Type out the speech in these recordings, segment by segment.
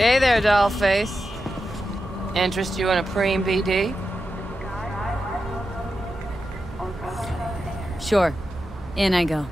Hey there, dollface. Interest you in a preem BD? Sure. In I go.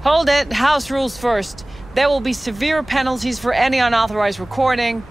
Hold it. House rules first. There will be severe penalties for any unauthorized recording.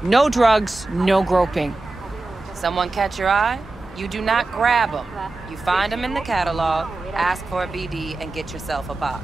No drugs, no groping. Someone catch your eye? You do not grab them. You find them in the catalog, ask for a BD, and get yourself a box.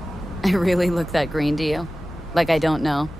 I really look that green to you? Like I don't know?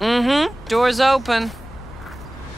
Mm-hmm. Door's open.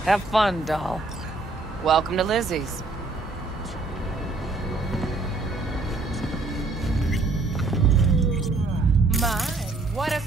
Have fun, doll. Welcome to Lizzie's. My, what a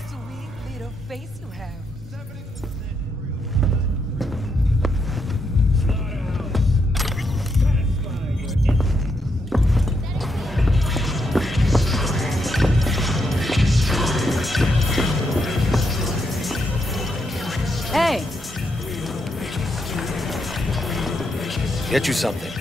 Get you something.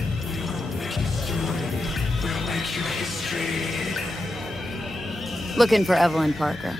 Looking for Evelyn Parker.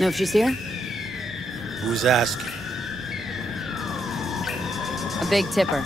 Know if she's here? Who's asking? A big tipper.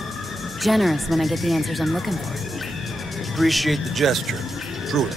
Generous when I get the answers I'm looking for. Appreciate the gesture, truly.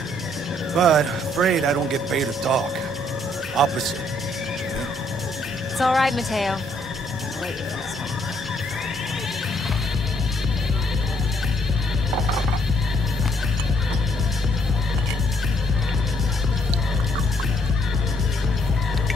But afraid I don't get paid to talk. Opposite. It's all right, Mateo. Wait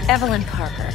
Evelyn Parker.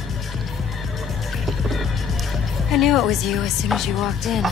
I knew it was you as soon as you walked in.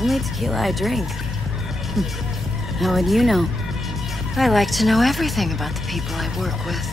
Only tequila I drink. How would you know? I like to know everything about the people I work with.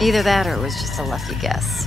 Either that or it was just a lucky guess.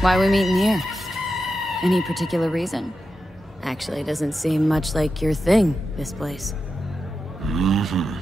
Why are we meeting here? Any particular reason? Actually, it doesn't seem much like your thing, this place. Hmm.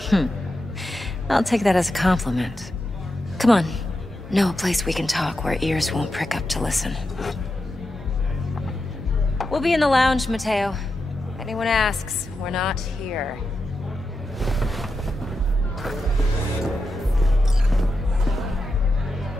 Hmm. I'll take that as a compliment. Come on. Know a place we can talk where ears won't prick up to listen. We'll be in the lounge, Mateo. If anyone asks, we're not here.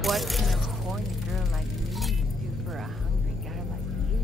What can a horny girl like me do for a hungry guy like you?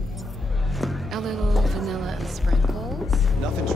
A little vanilla and sprinkles. Nothing's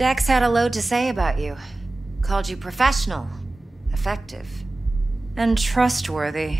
Dex had a load to say about you. Called you professional, effective, and trustworthy.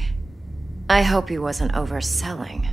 I hope he wasn't overselling.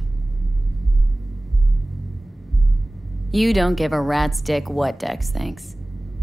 You don't give a rat's dick what Dex thinks.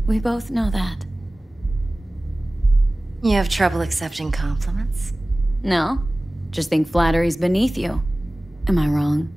We both know that. You have trouble accepting compliments? No? Just think flattery's beneath you. Am I wrong?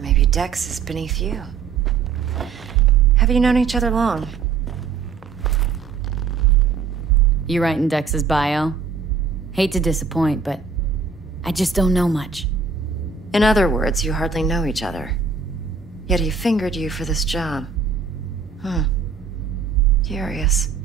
Maybe Dex is beneath you. Have you known each other long? You writing Dex's bio? Hate to disappoint, but I just don't know much. In other words, you hardly know each other. Yet he fingered you for this job. Hmm. Curious.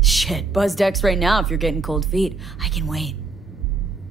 Shit, buzz Dex right now if you're getting cold feet. I can wait.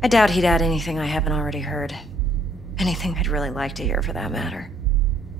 I doubt he'd add anything I haven't already heard. Anything I'd really like to hear, for that matter.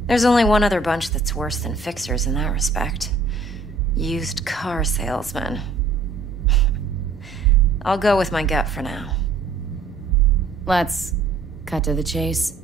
There's only one other bunch that's worse than fixers in that respect used car salesmen. I'll go with my gut for now. Let's cut to the chase.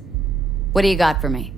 What do you got for me?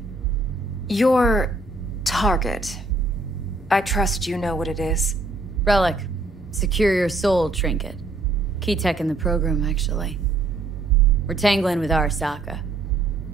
Your target. I trust you know what it is. Relic. Secure your soul trinket. Key tech in the program, actually. We're tangling with Arasaka.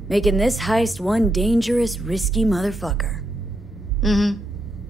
Making this heist one dangerous, risky motherfucker. Mm-hmm.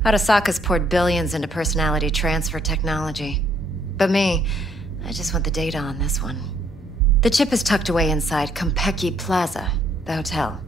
Arasaka's poured billions into personality transfer technology. But me, I just want the data on this one. The chip is tucked away inside Konpeki Plaza, the hotel.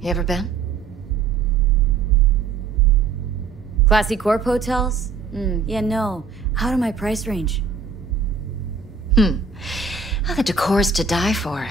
You ever been? Classy Corp hotels? Mm, yeah, no. Out of my price range. Hmm. Well, the decor's to die for.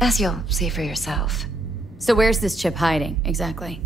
As you'll see for yourself. So where's this chip hiding, exactly?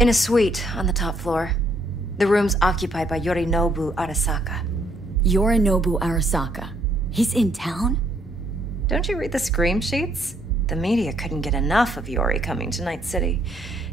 In a suite on the top floor. The room's occupied by Yorinobu Arasaka. Yorinobu Arasaka. He's in town? Don't you read the scream sheets? The media couldn't get enough of Yori coming to Night City.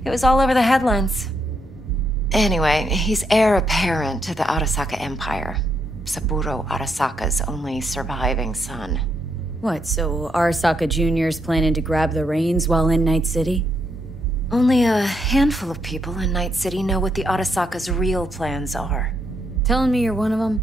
It was all over the headlines. Anyway, he's heir apparent to the Arasaka Empire. Saburo Arasaka's only surviving son. What, so Arasaka Jr.'s planning to grab the reins while in Night City? Only a handful of people in Night City know what the Arasaka's real plans are. Telling me you're one of them?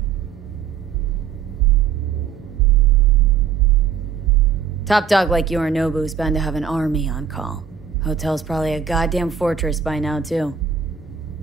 Top dog like Yorinobu's bound to have an army on call. Hotel's probably a goddamn fortress by now, too.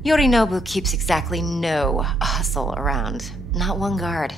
Yorinobu keeps exactly no hustle around. Not one guard.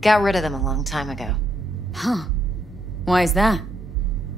Got rid of them a long time ago. Huh. Why is that?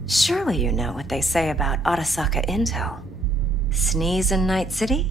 Surely you know what they say about Arasaka intel. Sneeze in Night City,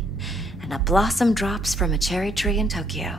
and a blossom drops from a cherry tree in Tokyo.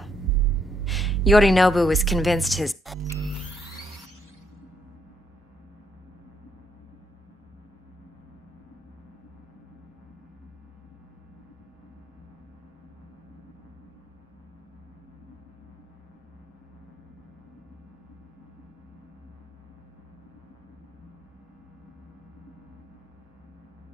Yorinobu was convinced his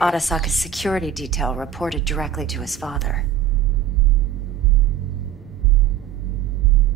Arasaka's security detail reported directly to his father.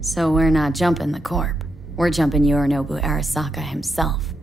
So we're not jumping the Corp. We're jumping Yorinobu Arasaka himself.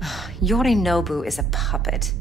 Yorinobu is a puppet.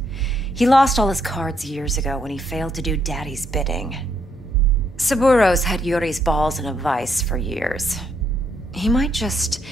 He lost all his cards years ago when he failed to do Daddy's bidding. Saburo's had Yori's balls in a vice for years. He might just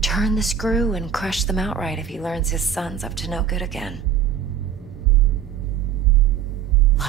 turn the screw and crush them outright if he learns his son's up to no good again.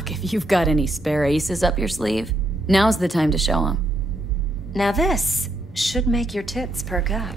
If you've got any spare aces up your sleeve, now's the time to show them. Now this should make your tits perk up.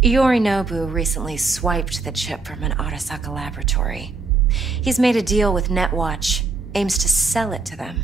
Yorinobu recently swiped the chip from an Arasaka laboratory. He's made a deal with Netwatch, aims to sell it to them.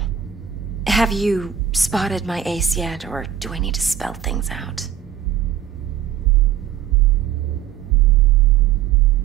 Have you spotted my ace yet, or do I need to spell things out?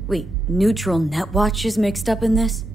Wait, neutral Netwatch is mixed up in this?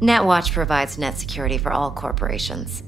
Netwatch provides net security for all corporations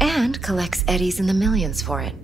and collects eddies in the millions for it.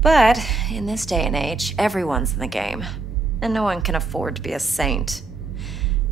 But in this day and age, everyone's in the game, and no one can afford to be a saint.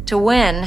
To win,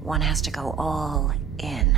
one has to go all in.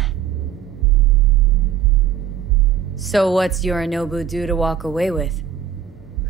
So what's Yorinobu due to walk away with?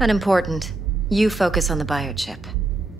Unimportant. You focus on the biochip.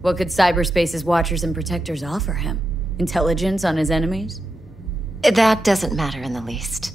What could cyberspace's watchers and protectors offer him? Intelligence on his enemies? That doesn't matter in the least.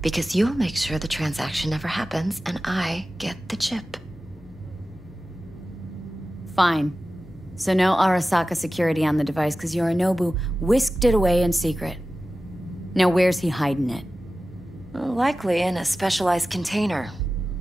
Because you'll make sure the transaction never happens, and I get the chip. Fine. So no Arasaka security on the device because Yorinobu whisked it away in secret. Now where's he hiding it? Likely in a specialized container.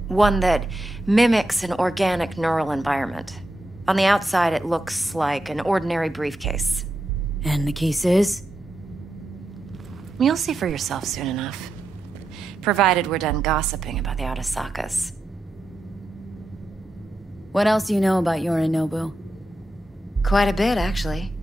One that mimics an organic neural environment. On the outside, it looks like an ordinary briefcase. And the case is? You'll see for yourself soon enough. Provided we're done gossiping about the Arasakas. What else do you know about Yorinobu? Quite a bit, actually.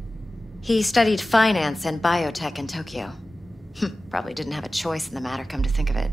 He studied finance and biotech in Tokyo. Hm, probably didn't have a choice in the matter, come to think of it.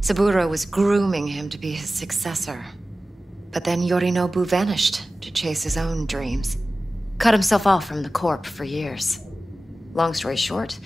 Saburo was grooming him to be his successor. But then Yorinobu vanished to chase his own dreams. Cut himself off from the Corp for years. Long story short,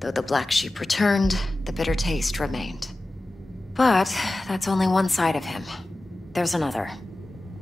though the black sheep returned, the bitter taste remained. But that's only one side of him. There's another.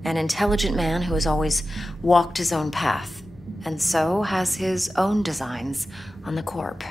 An intelligent man who has always walked his own path, and so has his own designs on the Corp.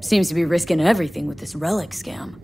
Seems to be risking everything with this relic scam.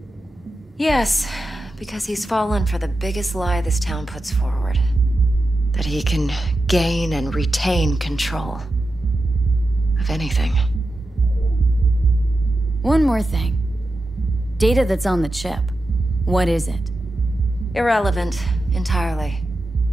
Yes, because he's fallen for the biggest lie this town puts forward that he can gain and retain control anything. One more thing. Data that's on the chip. What is it? Irrelevant, entirely.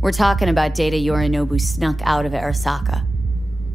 We're talking about data Yorinobu snuck out of Arasaka.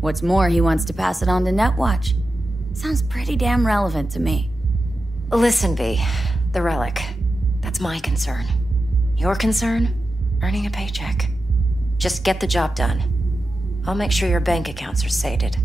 What's more, he wants to pass it on to Netwatch. Sounds pretty damn relevant to me. Listen, V. The relic. That's my concern. Your concern? Earning a paycheck. Just get the job done. I'll make sure your bank accounts are sated.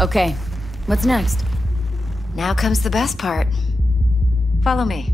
Okay, what's next? Now comes the best part. Follow me.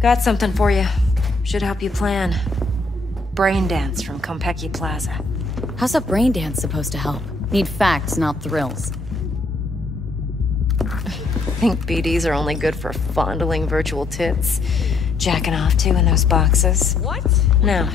Got something for you. Should help you plan. Brain dance from Konpeki Plaza. How's a brain dance supposed to help? Need facts, not thrills. Think BDs are only good for fondling virtual tits? Jacking off to in those boxes? What? No.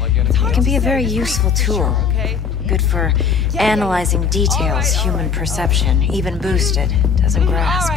It can be a very useful tool. Okay. Good for analyzing details human perception, even boosted, doesn't grasp.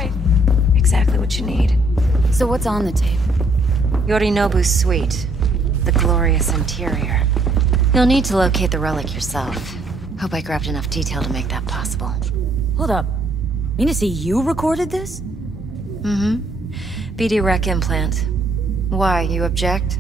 Exactly what you need. So what's on the tape? Yorinobu's suite. The glorious interior. You'll need to locate the relic yourself. Hope I grabbed enough detail to make that possible. Hold up. Mean to say you recorded this? Mm-hmm. BD Rec implant. Why, you object?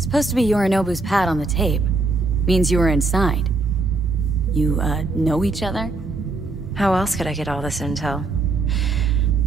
It's supposed to be Yorinobu's pad on the tape. Means you were inside. You, uh, know each other? How else could I get all this intel?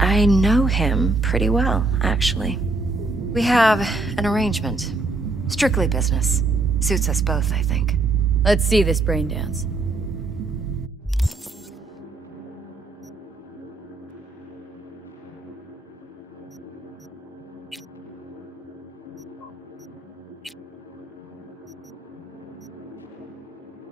I know him pretty well, actually. We have an arrangement. Strictly business. Suits us both, I think. Let's see this brain dance.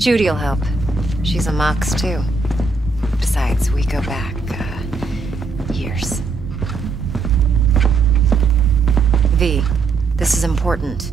Judy'll help. She's a Mox, too. Besides, we go back, uh, years. V, this is important.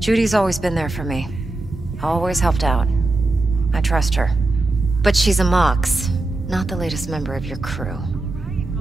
Judy's always been there for me. Always helped out. I trust her. But she's a Mox, not the latest member of your crew.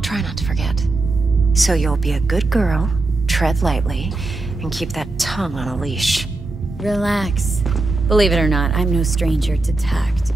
Try not to forget. So you'll be a good girl, tread lightly, and keep that tongue on a leash. Relax. Believe it or not, I'm no stranger to tact.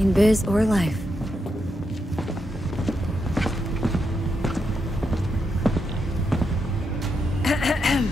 In biz or life.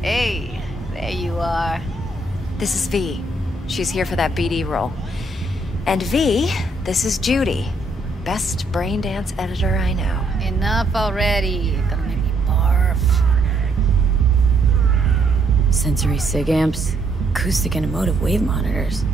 Hey, there you are. This is V. She's here for that BD role. And V, this is Judy. Best brain dance editor I know. Enough already. Sensory SIG amps, acoustic and emotive wave monitors.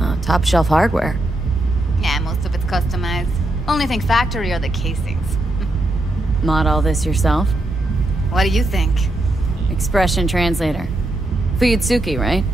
Uh, top shelf hardware. Yeah, most of it's customized. Only thing factory are the casings. Mod all this yourself? What do you think? Expression translator. Fuyutsuki, right?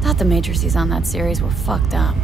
Thought the matrices on that series were fucked up.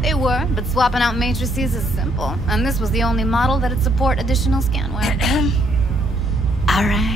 They were, but swapping out matrices is simple. And this was the only model that'd support additional scanware. alright, alright.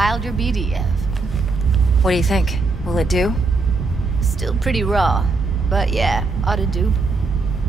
Compiled your BDF. What do you think? Will it do? Still pretty raw. But yeah, ought to do.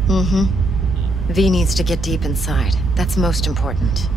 Mm-hmm. V needs to get deep inside. That's most important.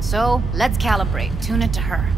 So, let's calibrate. Tune it to her.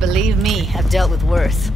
Believe me, I've dealt with worse.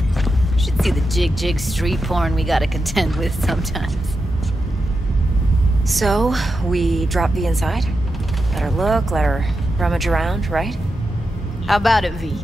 Should see the jig-jig street porn we gotta contend with sometimes. So, we drop V inside? Let her look, let her rummage around, right? How about it, V?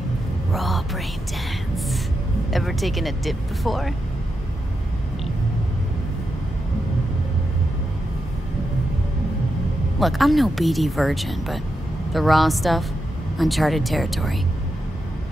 Raw brain dance. Ever taken a dip before? Look, I'm no BD virgin, but the raw stuff, uncharted territory.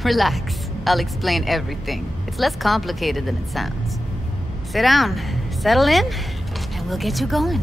Relax. I'll explain everything. It's less complicated than it sounds. Sit down, settle in, and we'll get you going.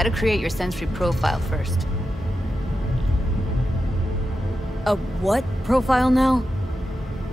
Gotta create your sensory profile first. A what profile now?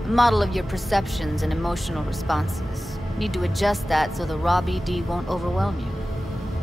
A model of your perceptions and emotional responses. Need to adjust that so the raw BD won't overwhelm you.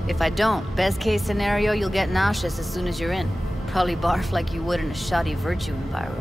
If I don't, best case scenario, you'll get nauseous as soon as you're in. Probably barf like you would in a shoddy virtue enviro.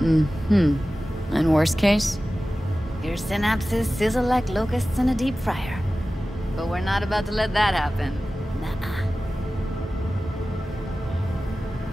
Hmm. And worst case? Your synapses sizzle like locusts in a deep fryer. But we're not about to let that happen.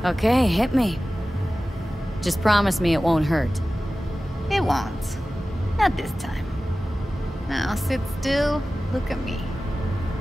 Okay, hit me. Just promise me it won't hurt. It won't. Not this time. Now sit still, look at me.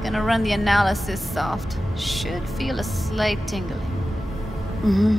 Gonna run the analysis soft. Should feel a slight tingling. Mm-hmm.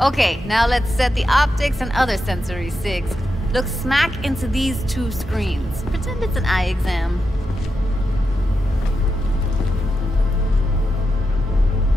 Okay, now let's set the optics and other sensory SIGs. Look smack into these two screens. Pretend it's an eye exam.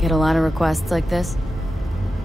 Get a lot of requests like this?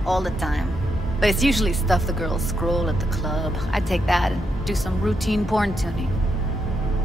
All the time. But it's usually stuff the girls scroll at the club. I take that and do some routine porn tuning.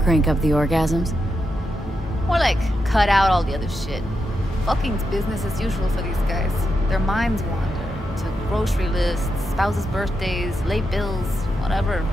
Crank up the orgasms? More like cut out all the other shit. Fucking's business as usual for these guys. Their minds wander to grocery lists, spouses' birthdays, late bills, whatever.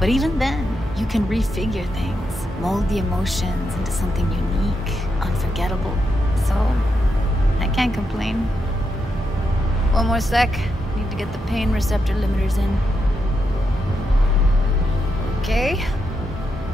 But even then, you can refigure things, mold the emotions into something unique, unforgettable. So, can't complain. One more sec. Need to get the pain receptor limiters in. Okay.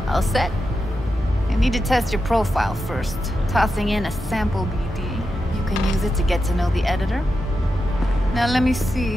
All set. I need to test your profile first. Tossing in a sample BD. You can use it to get to know the editor. Now let me see.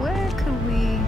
Where could we...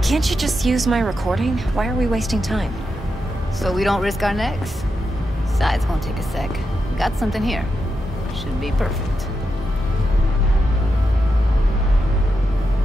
Can't you just use my recording? Why are we wasting time? So we don't risk our necks? Sides won't take a sec. Got something here. Should be perfect.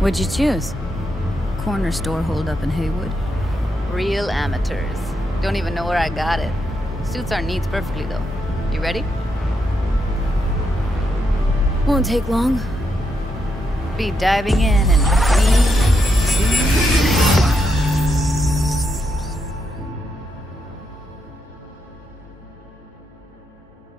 What'd you choose? Corner store hold up in Heywood. Real amateurs. Don't even know where I got it. Suits our needs perfectly though. You ready? Won't take long. Be diving in and three,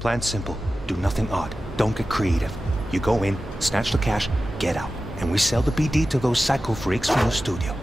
Plan simple. Do nothing odd. Don't get creative. You go in, snatch the cash, get out. And we sell the BD to those psycho freaks from the studio.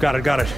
Got it, got it.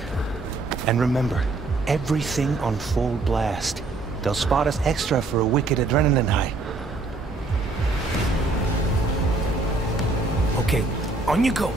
And remember, everything on full blast. They'll spot us extra for a wicked adrenaline high. Okay, on you go.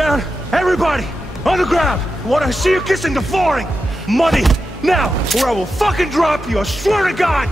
Down! Everybody! On the ground! What I see you kissing the flooring! Money! Now! Or I will fucking drop you, I swear to God!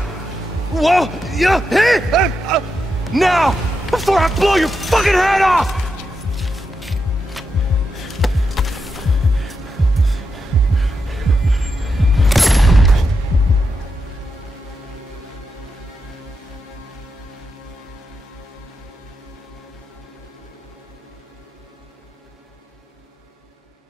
Whoa! Yeah! Hey! Uh, uh, now! Before I blow your fucking head off!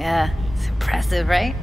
Yeah, it's impressive, right?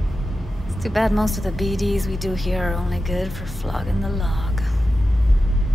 It's too bad most of the BDs we do here are only good for flogging the log.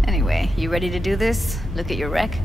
Anyway, you ready to do this? Look at your wreck?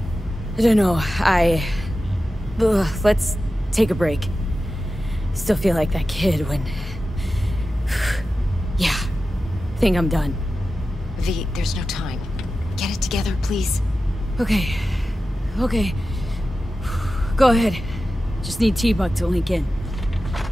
I don't know. I. Ugh, let's take a break. Still feel like that kid when. yeah. Think I'm done. V, there's no time. Get it together, please. Okay. Okay. Go ahead. Just need T-Bug to link in.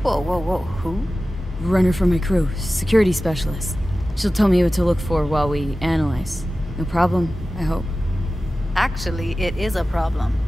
Whoa, whoa, whoa, who? Runner for my crew, security specialist. She'll tell me what to look for while we analyze. No problem, I hope. Actually, it is a problem.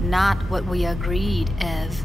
Not what we agreed, Ev.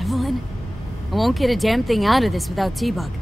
Evelyn? I won't get a damn thing out of this without T-Bug.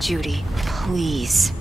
Judy, please.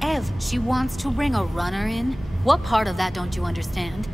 Ev, she wants to bring a runner in? What part of that don't you understand?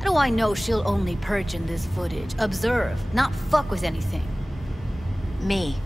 How do I know she'll only perch in this footage, observe, not fuck with anything? Me.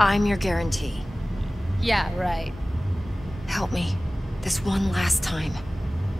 I'm your guarantee. Yeah, right. Help me. This one last time.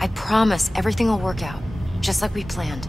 I promise everything will work out. Just like we planned.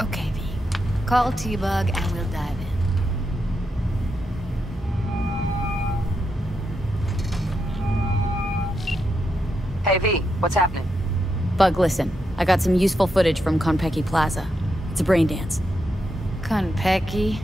Okay, V. Call T-Bug and we'll dive in. Hey, V, what's happening? Bug, listen. I got some useful footage from Konpeki Plaza. It's a brain dance. Konpeki?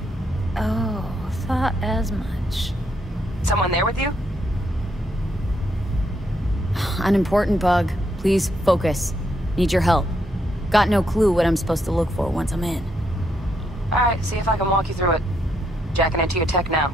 Oh, thought as much. Someone there with you? Unimportant, Bug. Please, focus. Need your help. Got no clue what I'm supposed to look for once I'm in. Alright, see if I can walk you through it. Jacking into your tech now.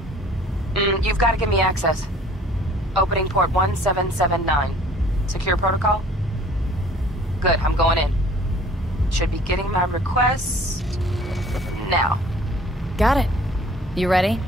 Mm, you've got to give me access. Opening port 1779. Secure protocol? Good, I'm going in. Should be getting my request... now. Got it. You ready?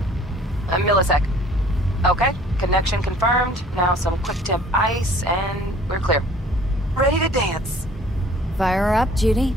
A millisec. Okay, connection confirmed. Now some quick tip ice, and we're clear. Ready to dance. Fire her up, Judy.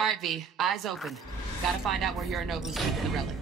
Alright, V, eyes open. Gotta find out where Yorinobu's keeping the relic.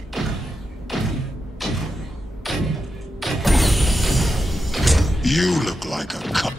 You look like a cup.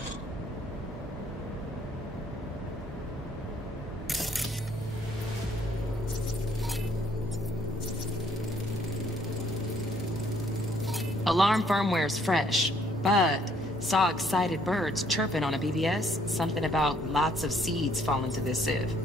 Alarm firmware's fresh, but saw excited birds chirping on a BBS. Something about lots of seeds falling to this sieve.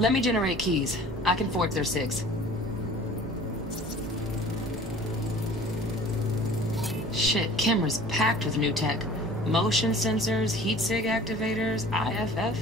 Let me generate keys. I can forge their SIGs. Shit, camera's packed with new tech. Motion sensors, heat sig activators, IFF.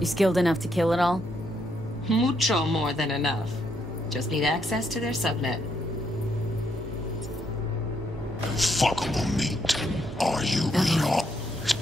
You skilled enough to kill it all? Mucho more than enough. Just need access to their subnet. Fuckable meat. Are you not?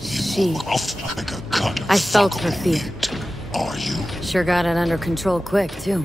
She. Off like a cut I felt her fuckable fear. meat. Are you? Sure got it under control quick, too.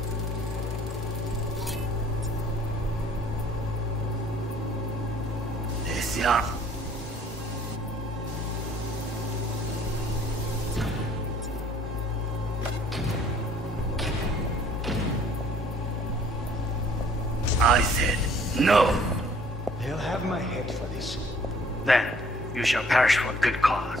Shall perish for a good cause.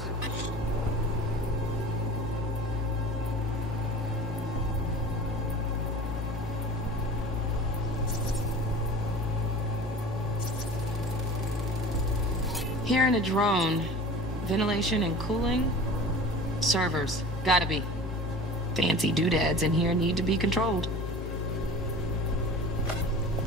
Here in a drone, ventilation and cooling? Servers, gotta be. Fancy doodads in here need to be controlled.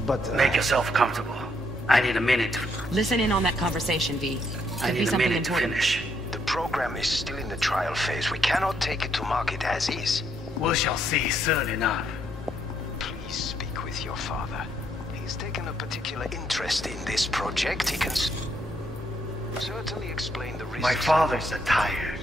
But uh, Make yourself comfortable. I need a minute. Listen in on that conversation, V. I Could need a something minute to important. finish. The program is still in the trial phase. We cannot take it to market as is. We shall see soon enough. Please speak with your father. He's taken a particular interest in this project. He can certainly explain the reason. My father's a tired,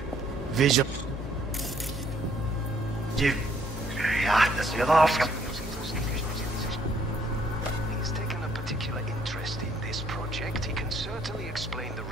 visual. You. Ja, das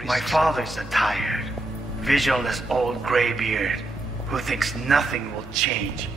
My father's a tired, visionless old graybeard who thinks nothing will change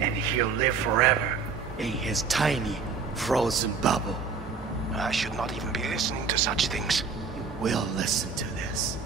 and he'll live forever in his tiny, frozen bubble. I should not even be listening to such things. You will listen to this.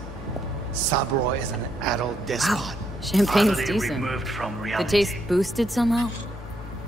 Saburo is an adult despot. Wow. Champagne's utterly decent. removed from The taste boosted somehow?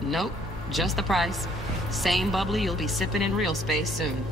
Nope, just the price. Same bubbly you'll be sipping in real space soon.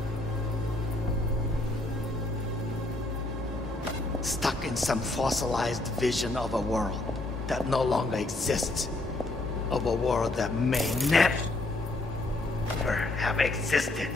Stuck in some fossilized vision of a world that no longer exists. Of a world that may never have existed.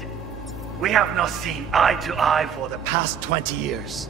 We have not seen eye to eye for the past 20 years.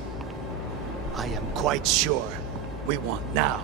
I am quite sure we want now.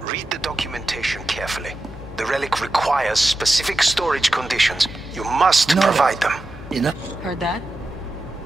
Read the documentation carefully. The relic requires specific storage conditions. You must No. provide them. Enough. Heard that?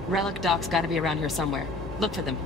Relic docs gotta be around here somewhere. Look for them.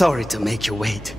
Sorry to make you wait.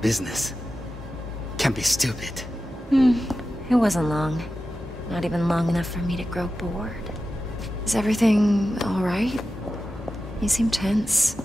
Business can be stupid. Hmm, it wasn't long. Not even long enough for me to grow bored. Is everything alright? You seem tense.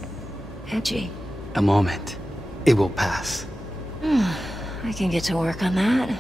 Edgy. A moment. It will pass. Hmm, I can get to work on that.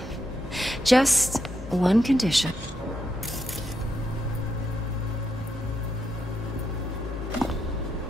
Just one condition.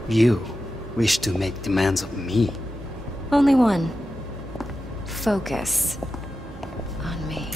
You wish to make demands of me. Only one. Focus. On me.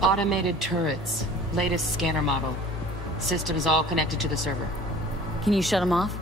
Automated turrets. Latest scanner model. Systems all connected to the server. Can you shut them off?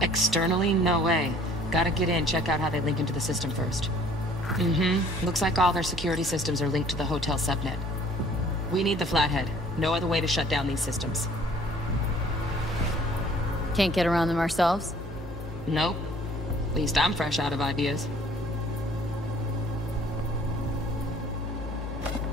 Externally, no way. Gotta get in, check out how they link into the system first. Mm-hmm. Looks like all their security systems are linked to the hotel subnet. We need the Flathead. No other way to shut down these systems. Can't get around them ourselves? Nope. At least I'm fresh out of ideas.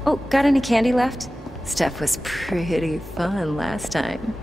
Oh, got any candy left? Stuff was pretty fun last time.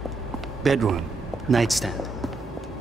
Bedroom. Nightstand.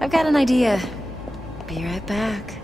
I've got an idea. Be right back.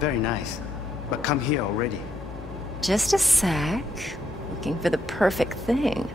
Very nice. But come here already. Just a sec. Looking for the perfect thing.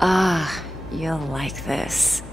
Ah, you'll like this.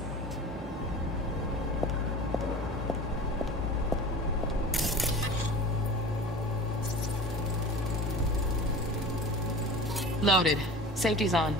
Loaded. Safety's on.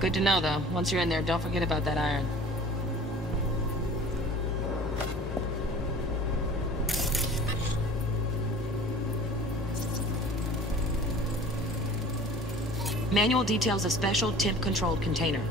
Good to know, though. Once you're in there, don't forget about that iron. Manual details a special temp-controlled container.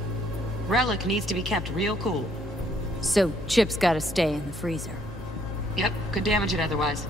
Relic needs to be kept real cool. So, Chip's gotta stay in the freezer. Yep, could damage it otherwise.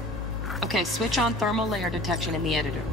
Okay, switch on thermal layer detection in the editor.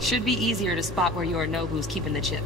Should be easier to spot where Yorinobu's keeping the chip.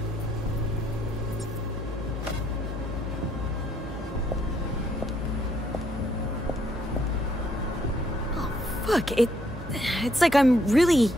Oh, Fuck, it... It's like I'm really...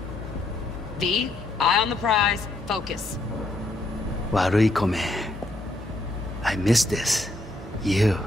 V, eye on the prize, focus. Warui kome. I miss this. You.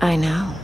I know.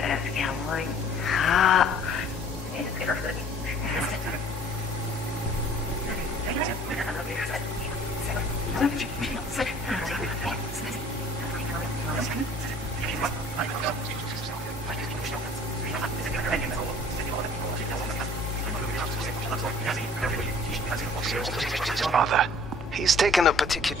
Taken a particular...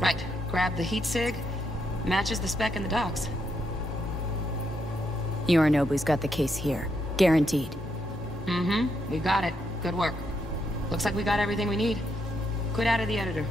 Right, grab the heat sig. Matches the spec in the docs. Yorinobu's got the case here. Guaranteed. Mm-hmm, we got it. Good work. Looks like we got everything we need. Quit out of the editor.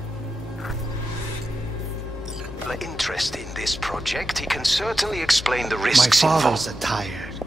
Interest in this project, he can certainly explain the risks My risks father's involved. a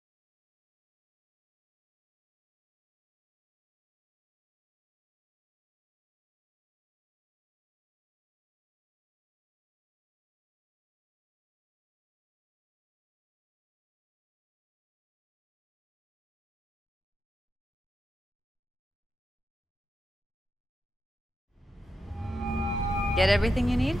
Get everything you need?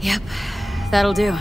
Yep, that'll do.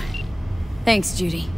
Thanks, Judy.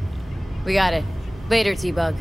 We got it. Later, T-Bug.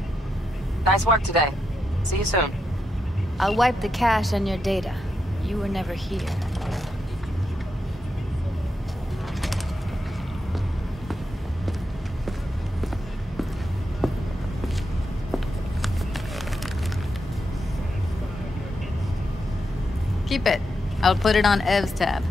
Nice work today. See you soon. I'll wipe the cache on your data. You were never here. Keep it. I'll put it on Ev's tab.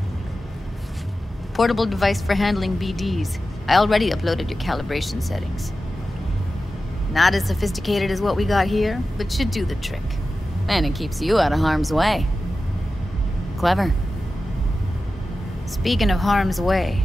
Portable device for handling BDs. I already uploaded your calibration settings. Not as sophisticated as what we got here, but should do the trick. And it keeps you out of harm's way. Clever. Speaking of harm's way,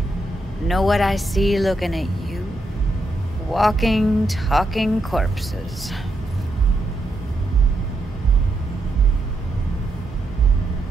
know what I see looking at you? Walking, talking corpses.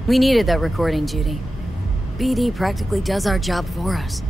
We needed that recording, Judy. BD practically does our job for us.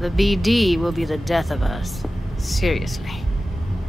The BD will be the death of us. Seriously.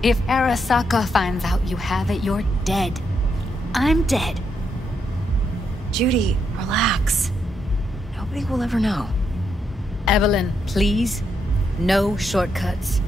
If Arasaka finds out you have it, you're dead. I'm dead. Judy, relax. Nobody will ever know. Evelyn, please. No shortcuts.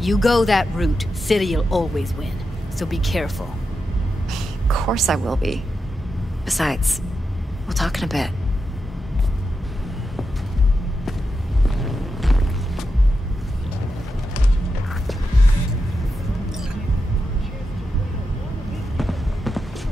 You go that route, City'll always win. So be careful. Of course I will be. Besides, We'll talk in a bit.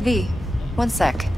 V, one sec.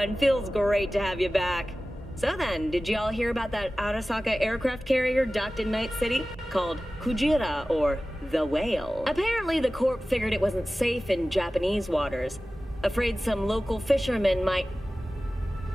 Everyone, feels great to have you back. So then, did you all hear about that Arasaka aircraft carrier docked in Night City? Called Kujira, or the Whale. Apparently the Corp figured it wasn't safe in Japanese waters. Afraid some local fishermen might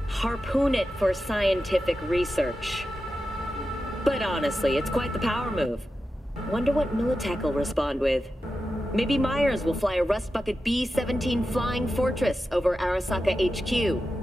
harpoon it for scientific research. But honestly, it's quite the power move. Wonder what Militech will respond with. Maybe Myers will fly a Rust Bucket B-17 Flying Fortress over Arasaka HQ.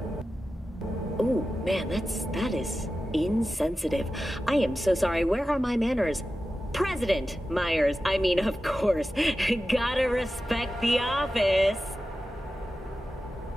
Man, that's... that is insensitive. I am so sorry. Where are my manners? President Myers. I mean, of course. Gotta respect the office.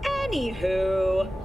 Anywho...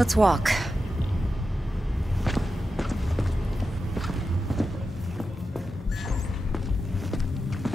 Let's walk.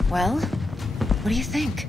Well, what do you think?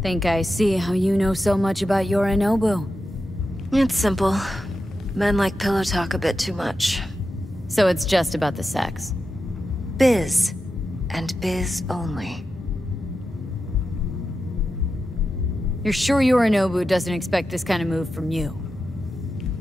Think I see how you know so much about Yorinobu. It's simple. Men like pillow talk a bit too much. So it's just about the sex. Biz. And biz only. You're sure Yorinobu doesn't expect this kind of move from you?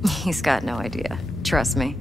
He's got no idea. Trust me.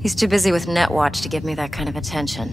He's too busy with Netwatch to give me that kind of attention.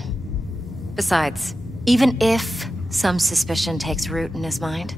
Besides, even if some suspicion takes root in his mind,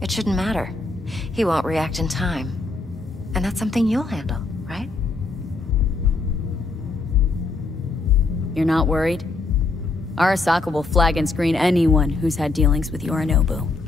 it shouldn't matter. He won't react in time. And that's something you'll handle, right? You're not worried? Arasaka will flag and screen anyone who's had dealings with Yorinobu.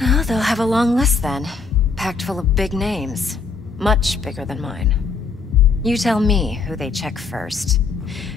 Well, they'll have a long list then. Packed full of big names. Much bigger than mine. You tell me who they check first.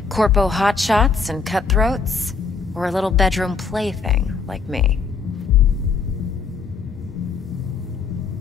Corpo hotshots and cutthroats? Or a little bedroom plaything like me?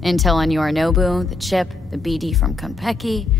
Intel on Yorinobu, the chip, the BD from Konpeki.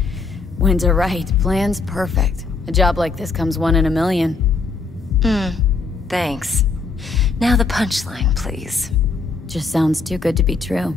Winds are right, plan's perfect. A job like this comes one in a million. Hmm, thanks. Now the punchline, please. Just sounds too good to be true.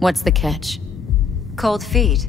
What's the catch? Cold feet.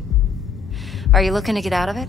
Are you looking to get out of it?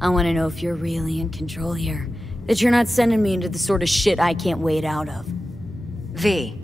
I want to know if you're really in control here. That you're not sending me into the sort of shit I can't wade out of. V,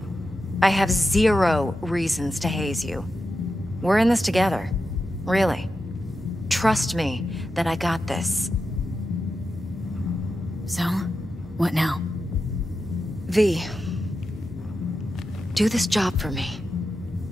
I have zero reasons to haze you. We're in this together. Really. Trust me that I got this. So, what now? V, do this job for me.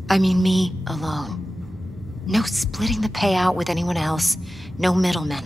I mean me alone. No splitting the payout with anyone else. No middlemen.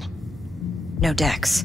No Dex.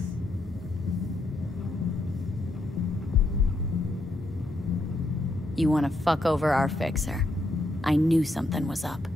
You want to fuck over our fixer. I knew something was up.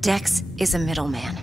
Dex is a middleman.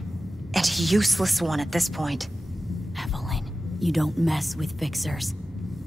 And a useless one at this point. Evelyn, you don't mess with fixers.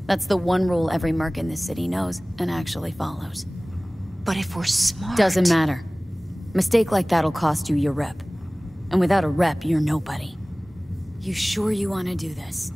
That's the one rule every merc in this city knows and actually follows. But if we're smart... Doesn't matter. Mistake like that'll cost you your rep. And without a rep, you're nobody. You sure you want to do this?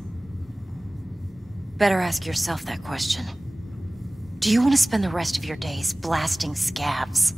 Better ask yourself that question. Do you want to spend the rest of your days blasting scabs?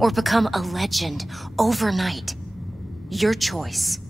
Or become a legend overnight? Your choice.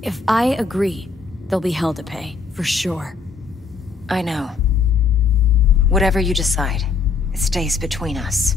If I agree, there'll be hell to pay, for sure. I know. Whatever you decide, it stays between us.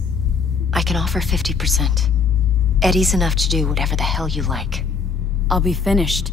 I can offer 50%. Eddie's enough to do whatever the hell you like. I'll be finished.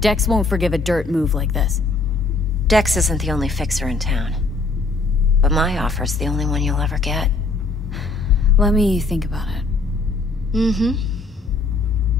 Dex won't forgive a dirt move like this. Dex isn't the only fixer in town. But my offer's the only one you'll ever get. Let me think about it. Mm-hmm.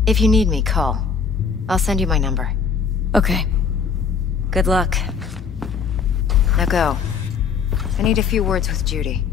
If you need me, call. I'll send you my number. Okay. Good luck. Now go. I need a few words with Judy.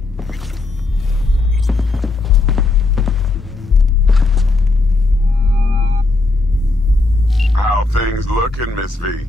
How things looking, Miss V?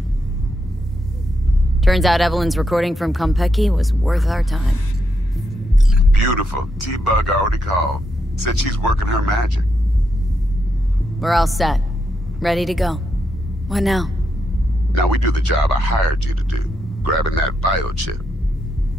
Turns out Evelyn's recording from Konpeki was worth our time. Beautiful. T-Bug already called. Said she's working her magic. We're all set. Ready to go. What now? Now we do the job I hired you to do, grabbing that biochip.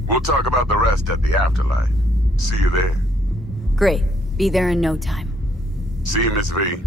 We'll talk about the rest at the afterlife. See you there. Great. Be there in no time. See you, Miss V.